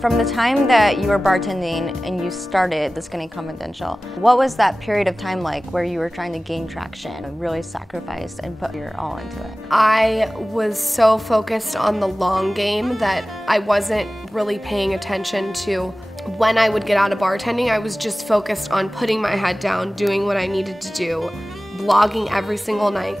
From the time that you were bartending and you started the Skinny Confidential, what was that period of time like where you were trying to gain traction and really sacrifice and put your all into it? I was so focused on the long game that I wasn't really paying attention to when I would get out of bartending. I was just focused on putting my head down, doing what I needed to do, blogging every single night,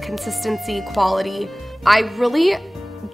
consistency, quality. I really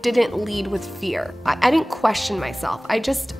didn't lead with fear. I, I didn't question myself. I just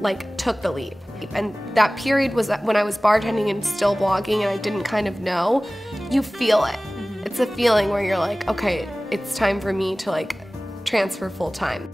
like took the leap. And that period was when I was bartending and still blogging and I didn't kind of know. You feel it. Mm-hmm. It's a feeling where you're like, okay, it's time for me to like transfer full time.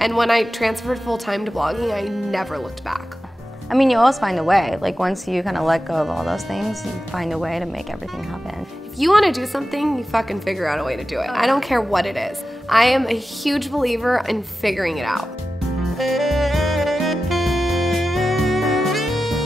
And when I transferred full time to blogging, I never looked back. I mean, you always find a way. Like once you kind of let go of all those things, you find a way to make everything happen. If you want to do something, you fucking figure out a way to do it. I don't care what it is. I am a huge believer in figuring it out.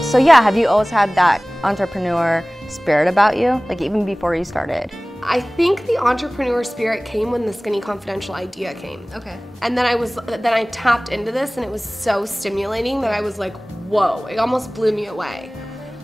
So yeah, have you always had that entrepreneur spirit about you? Like even before you started? I think the entrepreneur spirit came when the Skinny Confidential idea came. Okay. And then I was then I tapped into this and it was so stimulating that I was like, whoa, it almost blew me away.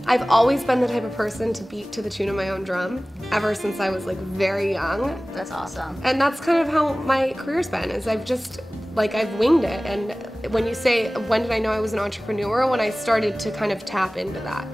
I've always been the type of person to beat to the tune of my own drum ever since I was like very young. That's awesome. And that's kind of how my career's been is I've just like I've winged it. And when you say, when did I know I was an entrepreneur? When I started to kind of tap into that.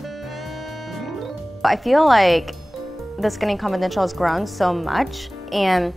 I feel like the Skinny Confidential has grown so much and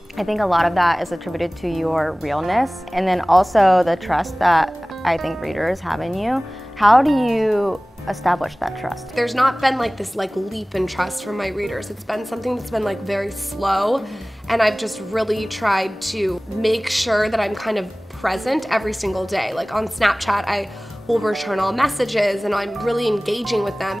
I think a lot of that is attributed to your realness and then also the trust that I think readers have in you. How do you establish that trust? There's not been like this like leap in trust from my readers. It's been something that's been like very slow mm-hmm. and I've just really tried to make sure that I'm kind of present every single day. Like on Snapchat, I will return all messages and I'm really engaging with them.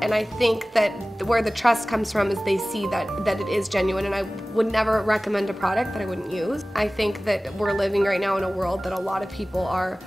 And I think that where the trust comes from is they see that, that it is genuine and I would never recommend a product that I wouldn't use. I think that we're living right now in a world that a lot of people are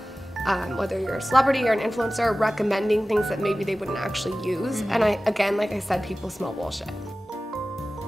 um, whether you're a celebrity or an influencer, recommending things that maybe they wouldn't actually use. Mm -hmm. And I, again, like I said, people smell bullshit.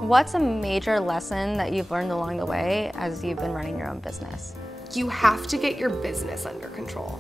What's a major lesson that you've learned along the way as you've been running your own business? You have to get your business under control.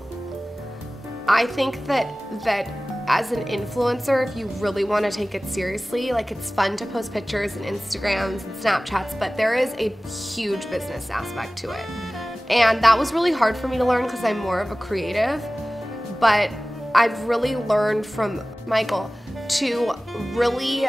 I think that that as an influencer, if you really want to take it seriously, like it's fun to post pictures and Instagrams and Snapchats, but there is a huge business aspect to it. And that was really hard for me to learn because I'm more of a creative. But I've really learned from Michael to really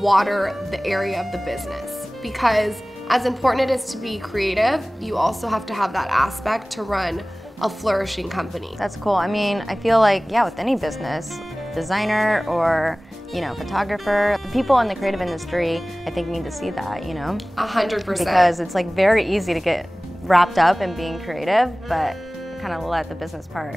water the area of the business because as important it is to be creative, you also have to have that aspect to run a flourishing company. That's cool. I mean, I feel like, yeah, with any business, designer or, you know, photographer, the people in the creative industry, I think need to see that, you know? A hundred percent. Because it's like very easy to get wrapped up in being creative, but kind of let the business part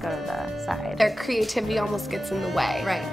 go to the side. Their creativity almost gets in the way. Right.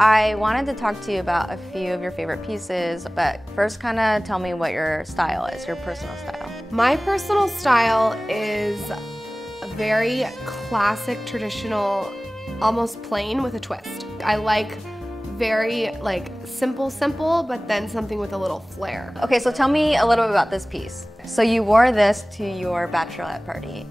I wanted to talk to you about a few of your favorite pieces, but first kind of tell me what your style is, your personal style. My personal style is a very classic, traditional, almost plain with a twist. I like very like simple, simple, but then something with a little flair. Okay, so tell me a little bit about this piece. So you wore this to your bachelorette party.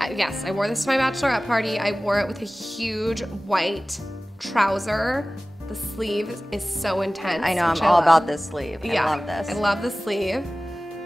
Uh, yes, I wore this to my bachelorette party. I wore it with a huge white trouser. The sleeve is so intense. I know, I'm all about this sleeve. Yeah, I love this. I love the sleeve.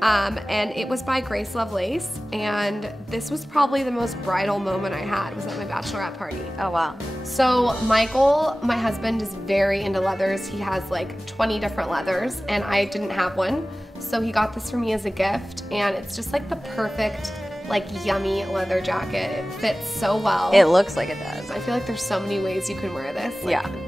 Um, and it was by Grace Lovelace. And this was probably the most bridal moment I had was at my bachelorette party. Oh, wow. So Michael, my husband, is very into leathers. He has like 20 different leathers and I didn't have one. So he got this for me as a gift and it's just like the perfect like yummy leather jacket. It fits so well. It looks like it does. I feel like there's so many ways you can wear this. Like, yeah.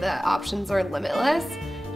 The options are limitless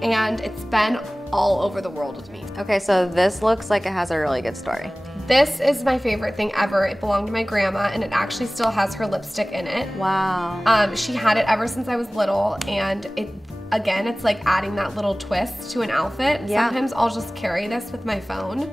and it's been all over the world with me. Okay, so this looks like it has a really good story. This is my favorite thing ever. It belonged to my grandma and it actually still has her lipstick in it. Wow. Um, she had it ever since I was little and it again, it's like adding that little twist to an outfit. Yeah. Sometimes I'll just carry this with my phone.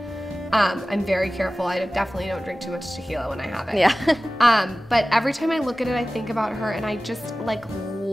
Um, I'm very careful. I definitely don't drink too much tequila when I have it. Yeah. um, but every time I look at it, I think about her and I just like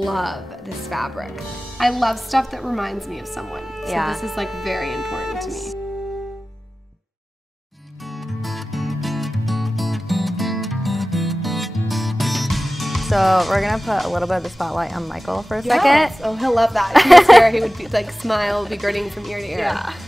love this fabric. I love stuff that reminds me of someone. So yeah. this is like very important to me. So we're gonna put a little bit of the spotlight on Michael for a Yes. second. Oh, he'll love that. He was here, he would be like smile, be grinning from ear to ear. Yeah.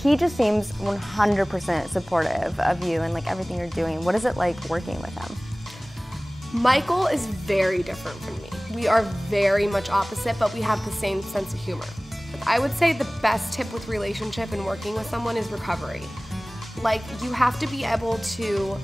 He just seems 100% supportive of you and like everything you're doing. What is it like working with him? Michael is very different from me. We are very much opposite, but we have the same sense of humor. I would say the best tip with relationship and working with someone is recovery. Like you have to be able to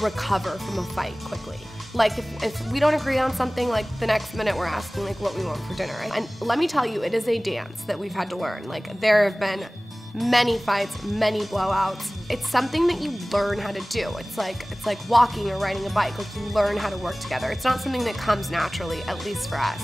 recover from a fight quickly. Like if, if we don't agree on something, like the next minute we're asking like what we want for dinner. And let me tell you, it is a dance that we've had to learn. Like there have been many fights, many blowouts. It's something that you learn how to do. It's like it's like walking or riding a bike. Like you learn how to work together. It's not something that comes naturally, at least for us.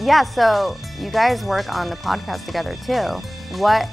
Yeah, so you guys work on the podcast together too. What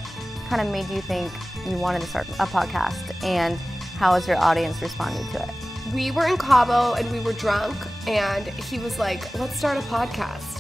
kind of made you think you wanted to start a podcast and how has your audience responded to it? We were in Cabo and we were drunk, and he was like, let's start a podcast.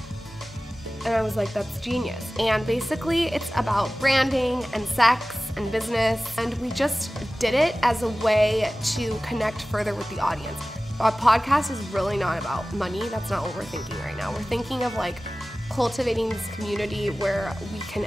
And I was like, that's genius. And basically, it's about branding and sex and business. And we just did it as a way to connect further with the audience. Our podcast is really not about money. That's not what we're thinking right now. We're thinking of like cultivating this community where we can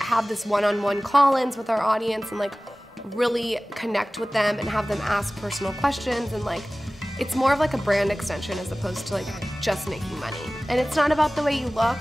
have this one-on-one call-ins with our audience and like really connect with them and have them ask personal questions and like it's more of like a brand extension as opposed to like just making money. And it's not about the way you look.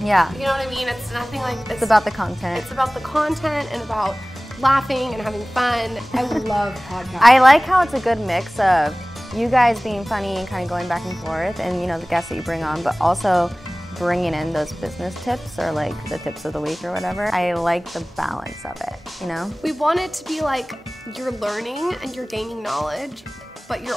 Yeah, You know what I mean? It's nothing like it's about the content. it's about the content and about laughing and having fun. I love podcasts. I like how it's a good mix of you guys being funny and kind of going back and forth and you know the guests that you bring on, but also bringing in those business tips or like the tips of the week or whatever. I like the balance of it, you know? we want it to be like you're learning and you're gaining knowledge, but you're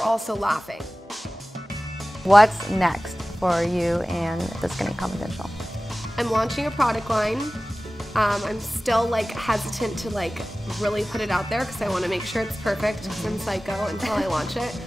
also laughing. What's next for you and the Skinny Confidential? I'm launching a product line. Um, I'm still like hesitant to like really put it out there because I want to make sure it's perfect because I'm psycho until I launch it.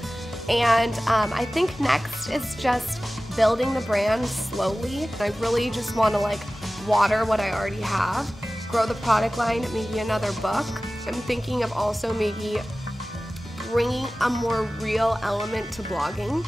And um, I think next is just building the brand slowly. I really just want to like water what I already have, grow the product line, maybe another book. I'm thinking of also maybe bringing a more real element to blogging.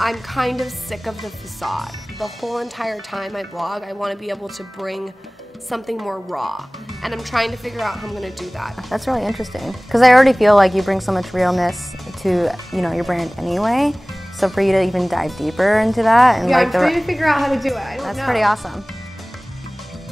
I'm kind of sick of the facade. The whole entire time I blog, I want to be able to bring something more raw. And I'm trying to figure out how I'm going to do that. That's really interesting because I already feel like you bring so much realness to you know your brand anyway. So for you to even dive deeper into that and like I'm the trying to figure out how to do it. I don't That's pretty awesome.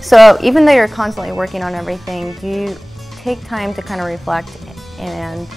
So even though you're constantly working on everything, do you take time to kind of reflect and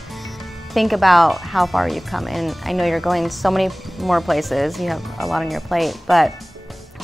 think about how far you've come? And I know you're going so many more places. You have a lot on your plate, but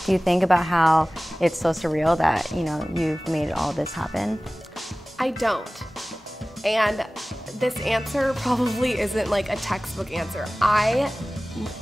do you think about how it's so surreal that you know you've made all this happen? I don't. And this answer probably isn't like a textbook answer. I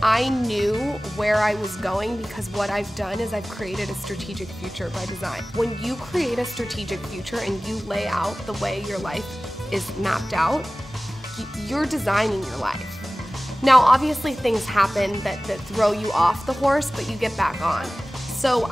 I knew where I was going because what I've done is I've created a strategic future by design. When you create a strategic future and you lay out the way your life is mapped out, you're designing your life. Now, obviously, things happen that, that throw you off the horse, but you get back on. So,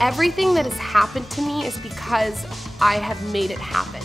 everything that has happened to me is because I have made it happen.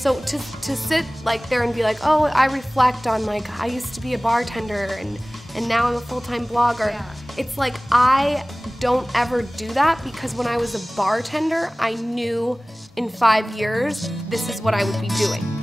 So to, to sit like there and be like, oh, I reflect on like I used to be a bartender and and now I'm a full-time blogger. It's like I don't ever do that because when I was a bartender, I knew in five years this is what I would be doing.